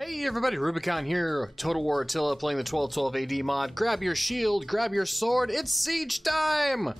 Hey everybody, Rubicon here, Total War Attila playing the 1212 AD mod. Grab your shield, grab your sword, it's siege time!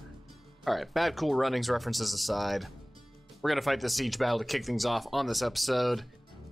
Alright, bad cool runnings references aside. We're gonna fight the siege battle to kick things off on this episode.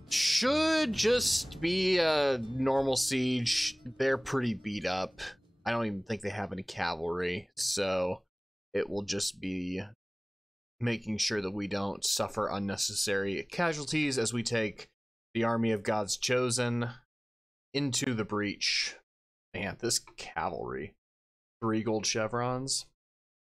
Should just be a normal siege. They're pretty beat up. I don't even think they have any cavalry, so it will just be making sure that we don't suffer unnecessary casualties as we take the army of God's chosen into the breach. Man, this cavalry. Three gold chevrons.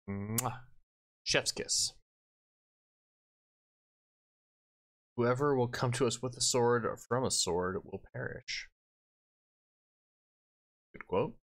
Mwah. Chef's kiss. Whoever will come to us with a sword or from a sword will perish. Good quote.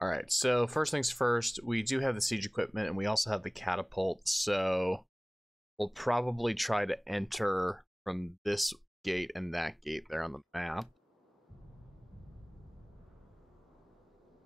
All right, so first things first, we do have the siege equipment and we also have the catapult, so we'll probably try to enter from this gate and that gate there on the map.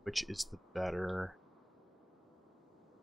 Which is the better...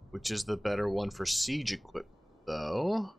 Which is the better one for siege equipment, though?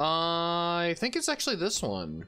I think it's actually this one.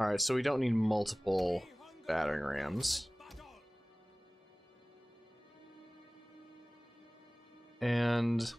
Alright, so we don't need multiple battering rams. And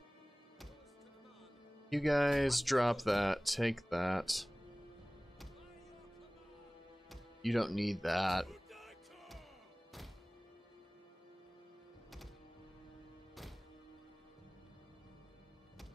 you guys drop that, take that. You don't need that.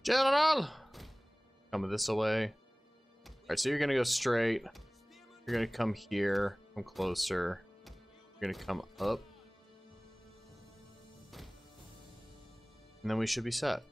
General! Come this away. Alright, so you're gonna go straight. You're gonna come here, come closer. You're gonna come up. And then we should be set.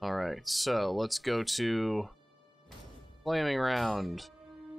Alright, so let's go to Flaming Round.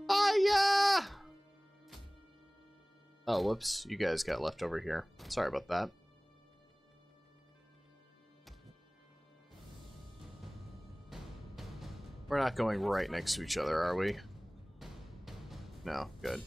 Fire! Oh, whoops. You guys got left over here. Sorry about that. We're not going right next to each other, are we? No, good.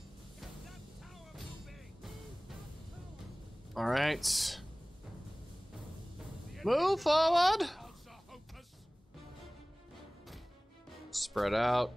Alright. Move forward! Spread out.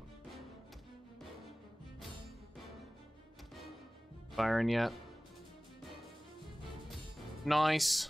Firing yet? Nice.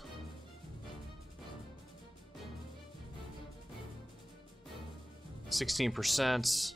Sixteen percent.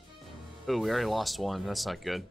Ooh, we already lost one. That's not good.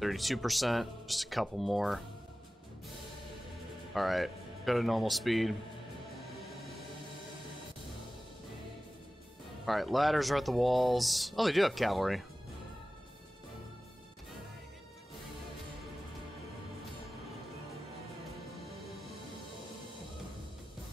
Thirty-two percent. Just a couple more. All right, go to normal speed. All right, ladders are at the walls. Oh, they do have cavalry.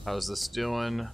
How's this doing?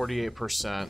48%.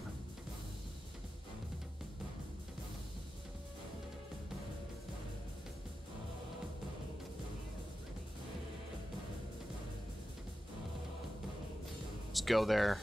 Let's go there.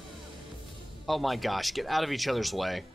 Oh my gosh, get out of each other's way.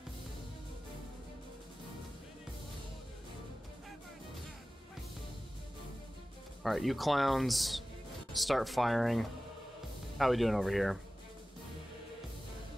Alright, you clowns, start firing. How we doing over here?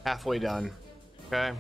Halfway done. Okay.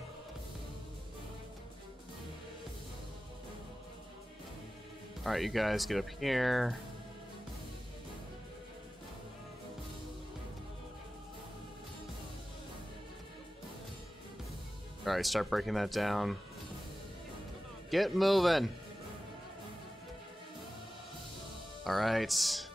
Alright, you guys get up here. Alright, start breaking that down. Get moving! Alright.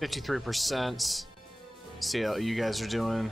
53%. See how you guys are doing.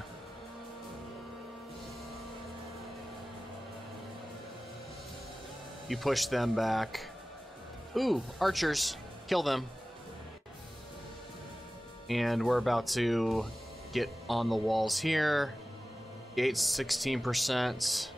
You push them back. Ooh, archers. Kill them. And we're about to get on the walls here. Gates 16%.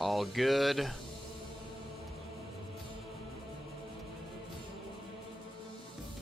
All good.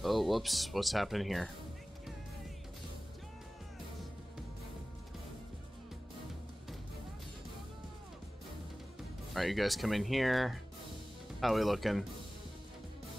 Oh, whoops. What's happening here? Alright, you guys come in here. How are we looking?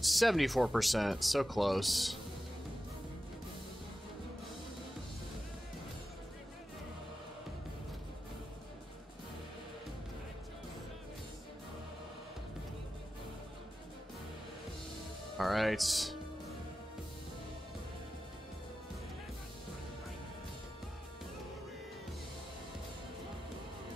74%, so close. All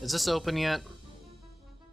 Is this open yet?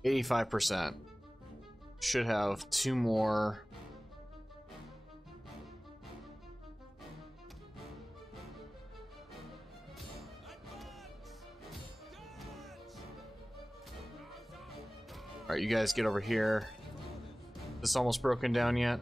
85%. Should have two more. Alright, you guys get over here. This almost broken down yet?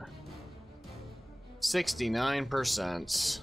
69%.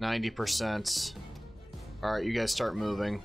90%. Alright, you guys start moving.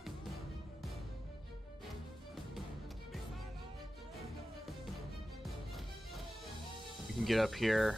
You can get up here.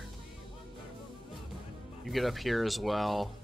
You get up here as well.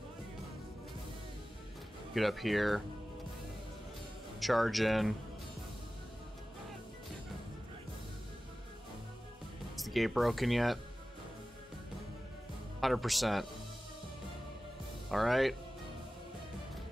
Get up here. Charge in. Is the gate broken yet? 100%. Alright.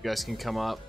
You guys can come up.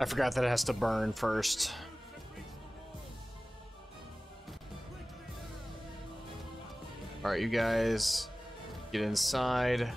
I forgot that it has to burn first. Alright, you guys get inside.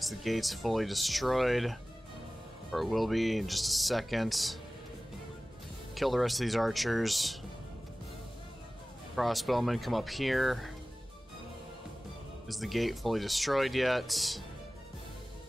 As the gate's fully destroyed. Or it will be in just a second. Kill the rest of these archers. Crossbowmen come up here. Is the gate fully destroyed yet?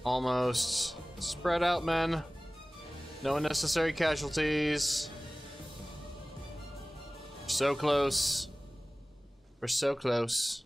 Almost. Spread out, men. No unnecessary casualties. We're so close. We're so close.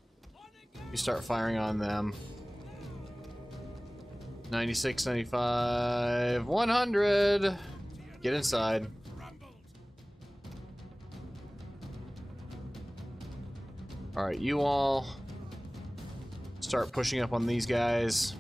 You start firing on them. 96, 95, 100. Get inside. Alright, you all start pushing up on these guys.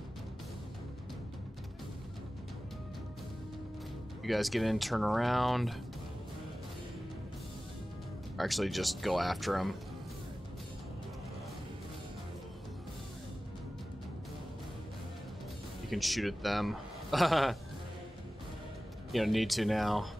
You guys get in, turn around. Actually, just go after him. You can shoot at them. you don't need to now.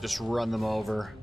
Just run them over.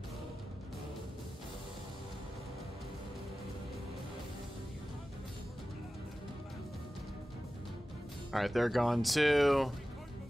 Alright, they're gone too.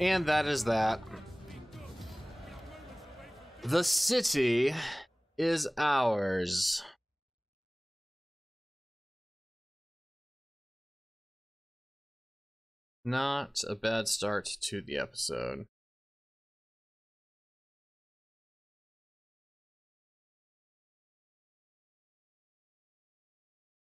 And that is that. The city is ours. Not a bad start to the episode.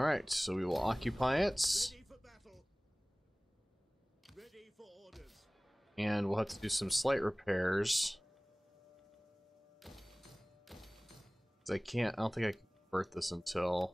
Alright, so we will occupy it. And we'll have to do some slight repairs. I can't, I don't think I can convert this until...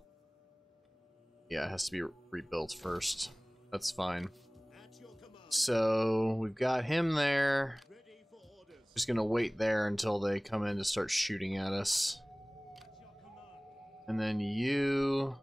Yeah, it has to be rebuilt first. That's fine. So, we've got him there. Just gonna wait there until they come in to start shooting at us. And then you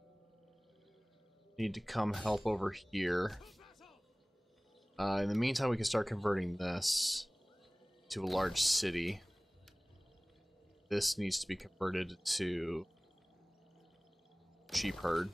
need to come help over here. Uh, in the meantime, we can start converting this to a large city. This needs to be converted to sheep herd.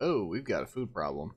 Oh, we've got a food problem.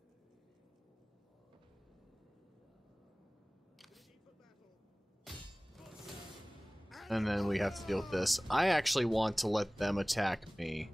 And then we have to deal with this. I actually want to let them attack me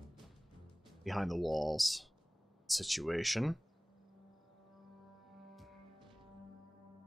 behind the walls situation.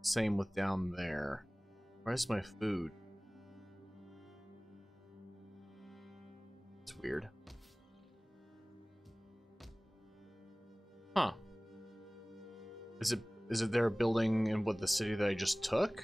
Same with down there. Where's my food? It's weird. Huh. Is it Is it there a building in what the city that I just took?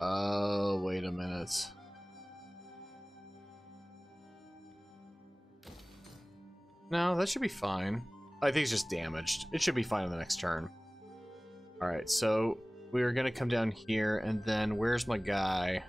Oh, wait a minute. No, that should be fine. I think it's just damaged. It should be fine on the next turn. Alright, so we are going to come down here, and then where's my guy?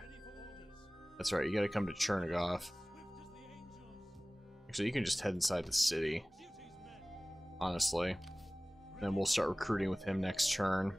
That's right, you got to come to Chernigov. Actually, you can just head inside the city. Honestly. And then we'll start recruiting with him next turn.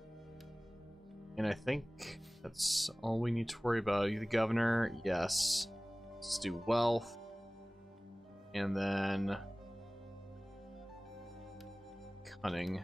And I think that's all we need to worry about. You the governor? Yes. Let's do wealth. And then... Cunning.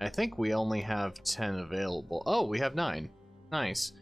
I think we only have 10 available. Oh, we have 9. Nice.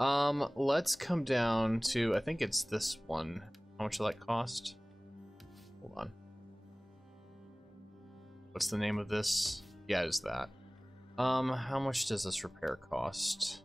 Um, let's come down to, I think it's this one. How much will that cost? Hold on. What's the name of this? Yeah, it is that. Um, how much does this repair cost?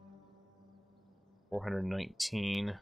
419.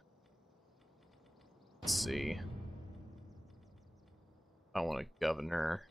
Let's see. I want a governor.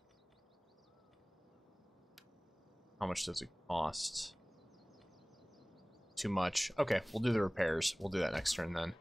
How much does it cost? Too much. Okay, we'll do the repairs. We'll do that next turn then.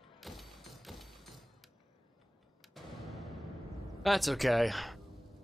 That's okay.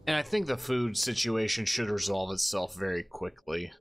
And I think the food situation should resolve itself very quickly.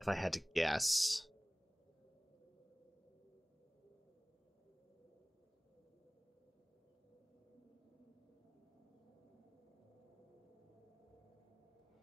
If I had to guess.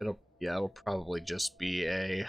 It'll, yeah, it'll probably just be a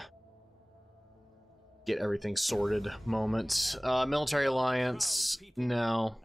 get everything sorted moment. Uh, military alliance, no.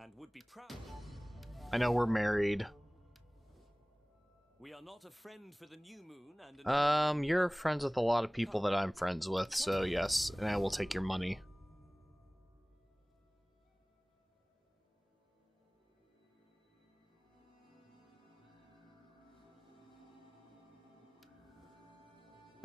I know we're married. We are not a friend for the new moon Um, you're friends with a lot of people that I'm friends with, so yes, and I will take your money.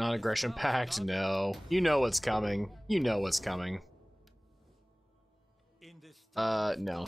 Non-aggression pact? No. You know what's coming. You know what's coming. Uh, no.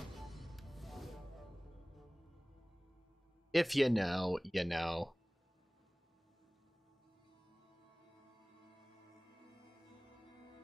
If you know, you know.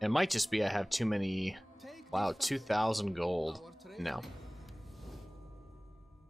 It might just be I have too many... Wow, 2,000 gold. No.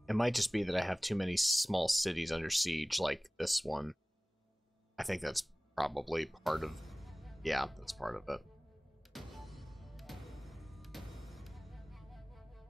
It might just be that I have too many small cities under siege, like this one. I think that's probably part of... Yeah, that's part of it.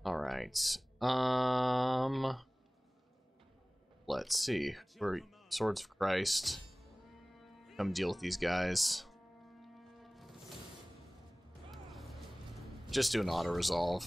Alright. Um... Let's see. For Swords of Christ. Come deal with these guys. Just do an auto-resolve.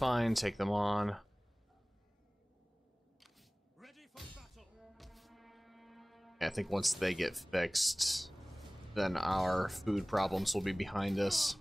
Fine, take them on. I think once they get fixed, then our food problems will be behind us.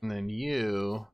And then you...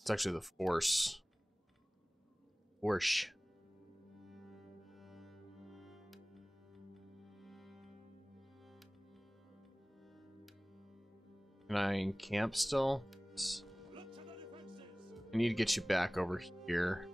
It's actually the force. Force. Can I camp still? I need to get you back over here.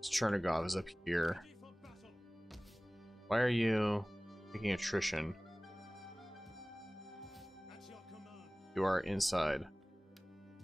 Chernigov is up here. Why are you taking attrition? You are inside.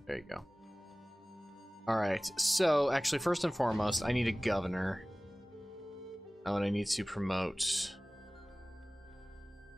There you go. Alright, so actually first and foremost, I need a governor. Oh, and I need to promote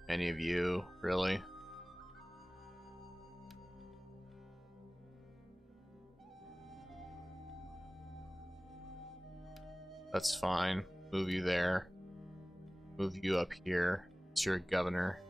any of you, really. That's fine. Move you there. Move you up here. It's your governor.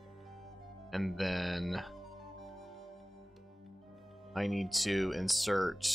And then I need to insert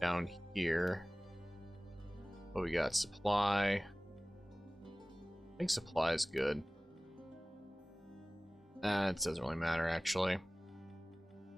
down here. What we got? Supply. I think supply is good. It doesn't really matter, actually.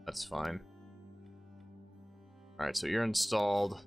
That's fine. Alright, so you're installed.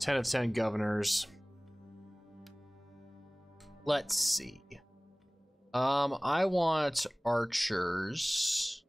10 of 10 governors. Let's see. Um, I want archers.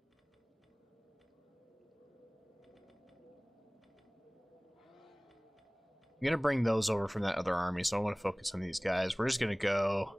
I'm gonna bring those over from that other army, so I want to focus on these guys. We're just gonna go.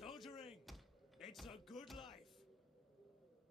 Soldiering, it's a good life.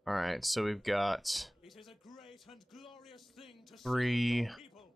All right, so we've got It is a great and glorious thing to serve Three. your people.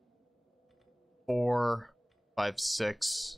Four, five, six.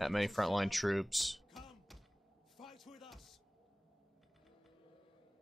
That many frontline troops, Come, fight with us.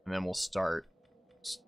and then we'll start. Sign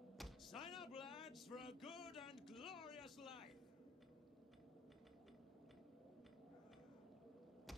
up, lads, for a good and glorious life.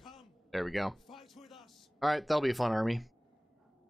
Come, There we go. fight with us. All right, that'll be a fun army.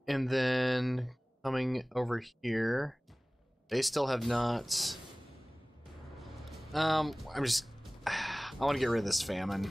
And then coming over here, they still have not. Um, I'm just. I want to get rid of this famine.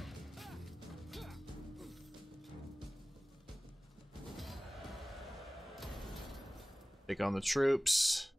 Take on the troops.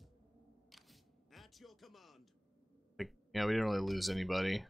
Like, yeah, we didn't really lose anybody.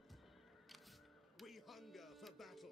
we hunger for battle.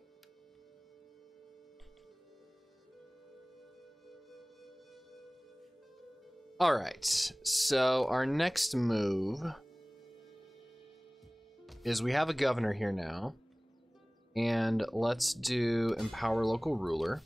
All right, so our next move is we have a governor here now, and let's do empower local ruler,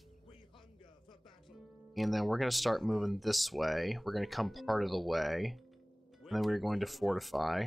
and then we're gonna start moving this way. We're gonna come part of the way, and then we're going to fortify,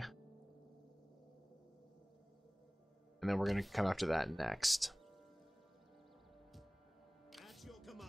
and then we're gonna come after that next,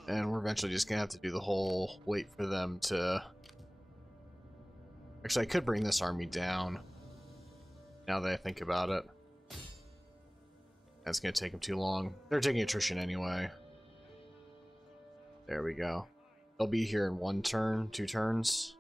and we're eventually just gonna have to do the whole wait for them to. Actually, I could bring this army down. Now that I think about it. That's gonna take them too long. They're taking attrition anyway. There we go. They'll be here in one turn, two turns.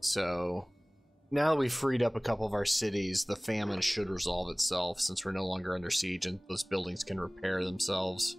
So, now that we've freed up a couple of our cities, the famine should resolve itself since we're no longer under siege and those buildings can repair themselves.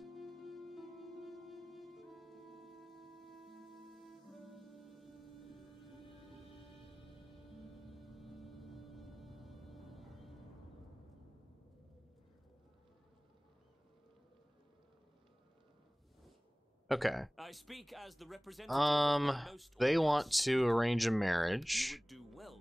Okay. I speak as the representative Um, of my most they want to arrange a marriage, well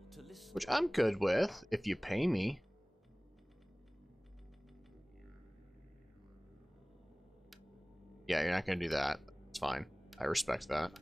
which I'm good with if you pay me. Yeah, you're not going to do that. It's fine. I respect that.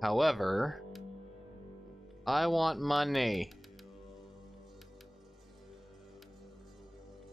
However, I want money.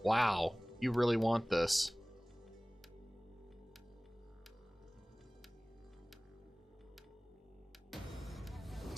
Wow, you really want this.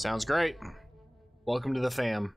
Sounds great. Welcome to the fam.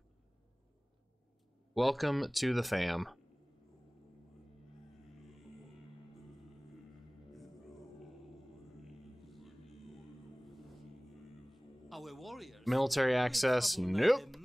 Welcome to the fam. Military access? Nope.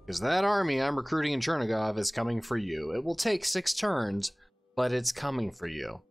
Because that army I'm recruiting in Chernigov is coming for you. It will take six turns, but it's coming for you.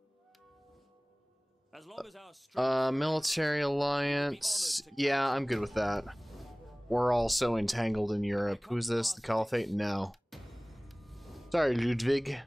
Uh, military alliance. Yeah, I'm good with that. We're all so entangled in Europe. Who's this? The Caliphate? No. Sorry, Ludwig.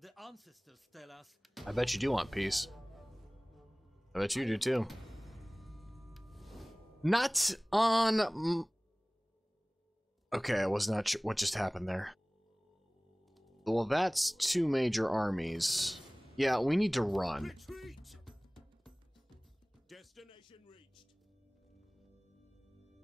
the ancestors tell us I bet you do want peace. I bet you do too. Not on. Okay, I was not sure what just happened there. Well, that's two major armies. Yeah, we need to run. Retreat. Destination reached.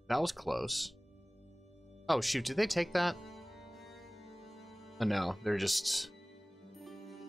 That was close. Oh shoot, did they take that? Oh no, they're just.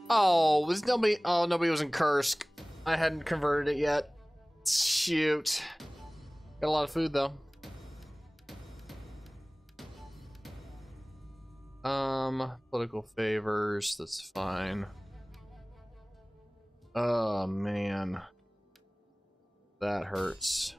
Oh, was nobody? Oh, nobody was in Kursk. I hadn't converted it yet. Shoot. Got a lot of food though. Um, political favors. That's fine. Oh man, that hurts.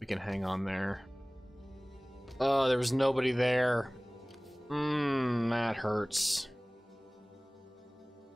We can hang on there. Oh, there was nobody there. Mmm, that hurts.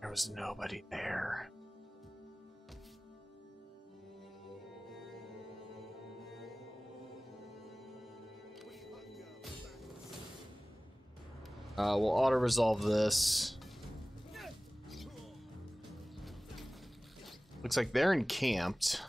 There was nobody there. Uh, we'll auto-resolve this. Looks like they're encamped.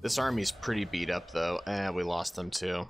This army's pretty beat up, though. Eh, we lost them, too.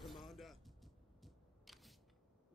Commander.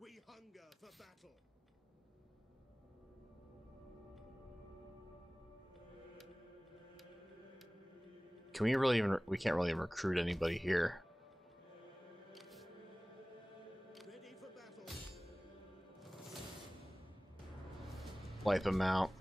We hunger for battle. Can we really even... We can't really even recruit anybody here. Wipe them out.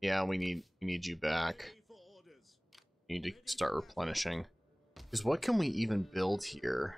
Yeah, we need we need you back. We need to start replenishing. Because what can we even build here?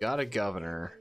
Got a governor.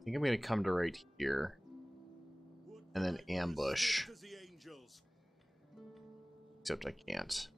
I think I'm gonna come to right here. And then ambush. swift as the angels. Except I can't.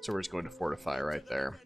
So we're just going to fortify right there.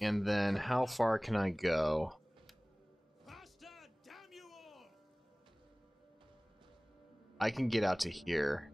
And then how far can I go? Faster, damn you all! I can get out to here.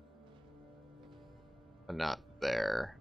But not there.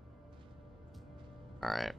Alright.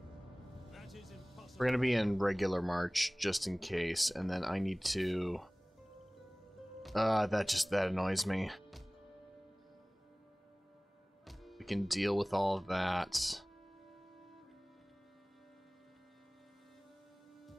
We're gonna be in regular march just in case, and then I need to. Uh, that just that annoys me. We can deal with all of that.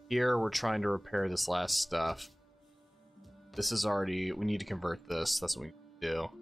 Here, we're trying to repair this last stuff. This is already. We need to convert this. That's what we to do.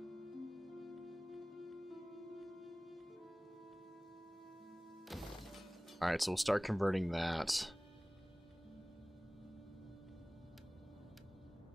Alright, so we'll start converting that.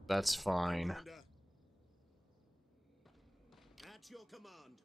That's fine. At your command.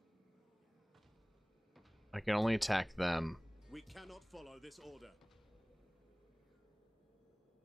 I can only attack them. We cannot follow this order.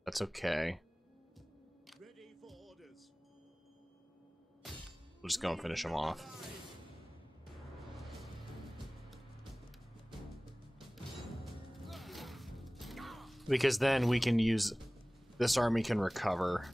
That's okay. Ready for orders. We'll just go and finish them off. Because then we can use... This army can recover.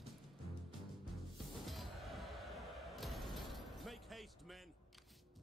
Make haste, men.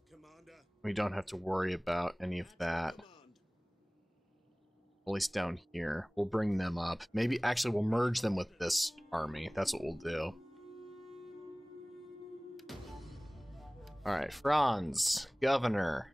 Commander. We don't have to worry about any of that. At least down here. We'll bring them up. Maybe, actually, we'll merge them with this army. That's what we'll do. Alright, Franz. Governor.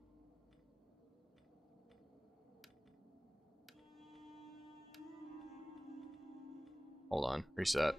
Hold on. Reset.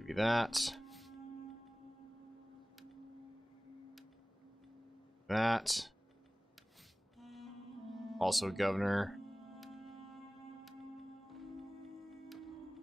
Give you that. That. Also governor.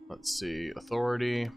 Let's see. Authority.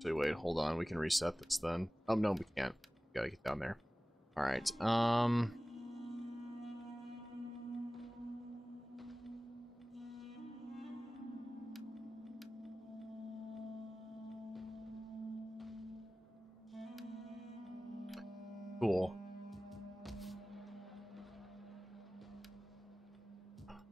So wait, hold on. We can reset this then. Oh, no, we can't. Gotta get down there. Alright, um...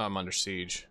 I'm under siege.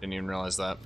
Didn't even realize that.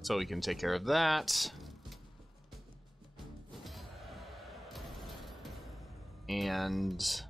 So we can take care of that. And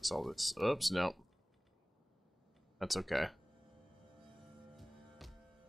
solve this. Oops, no. That's okay.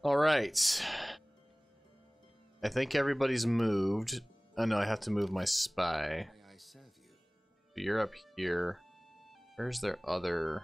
All right. I think everybody's moved. Oh no, I have to move my spy. May I serve you? You're up here. Where's their other?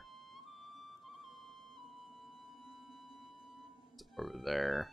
It's over there.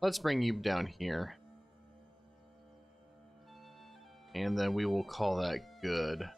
Let's bring you down here. And then we will call that good.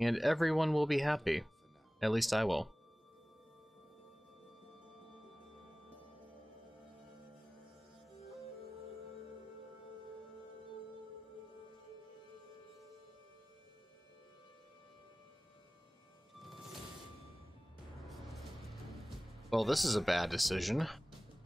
And everyone will be happy. At least I will. Well, this is a bad decision.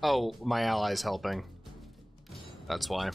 Oh, my ally's helping. That's why.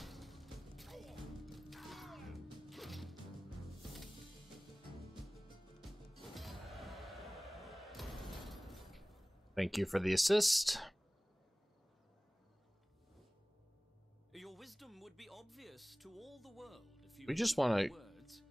Thank you for the assist. Your wisdom would be obvious to all the world if you We just wanna- words,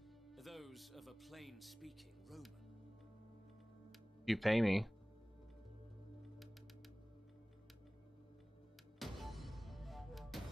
those of a plain-speaking Roman. You pay me.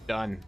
Done.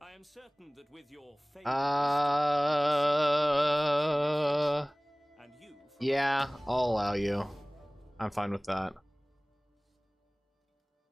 I am certain that with your faith Uh, you, from yeah, I'll allow you. I'm fine with that.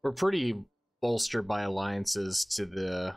We're pretty bolstered by alliances to the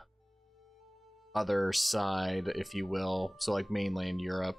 other side, if you will. So, like mainland Europe.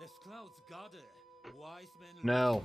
This cloud's guarded. Wise men. No.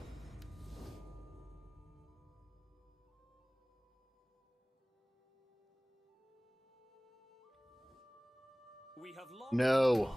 we have No.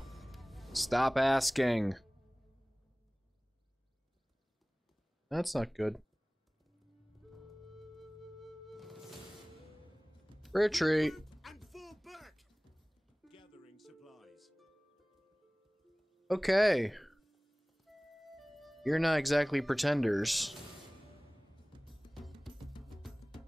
Stop asking. That's not good. Retreat. And fall back. Gathering supplies. Okay. You're not exactly pretenders.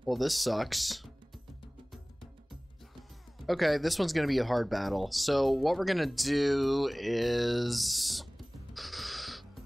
Well, this sucks. Okay, this one's gonna be a hard battle. So what we're gonna do is,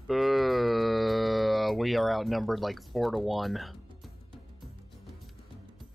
uh, we are outnumbered like four to one.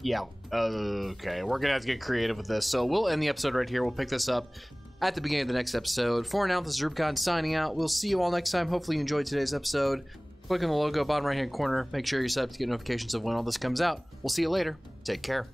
Yeah. Okay, we're gonna have to get creative with this. So we'll end the episode right here. We'll pick this up at the beginning of the next episode. For now, this is Rubicon signing out. We'll see you all next time. Hopefully, you enjoyed today's episode. Click on the logo bottom right hand corner. Make sure you're set up to get notifications of when all this comes out. We'll see you later. Take care.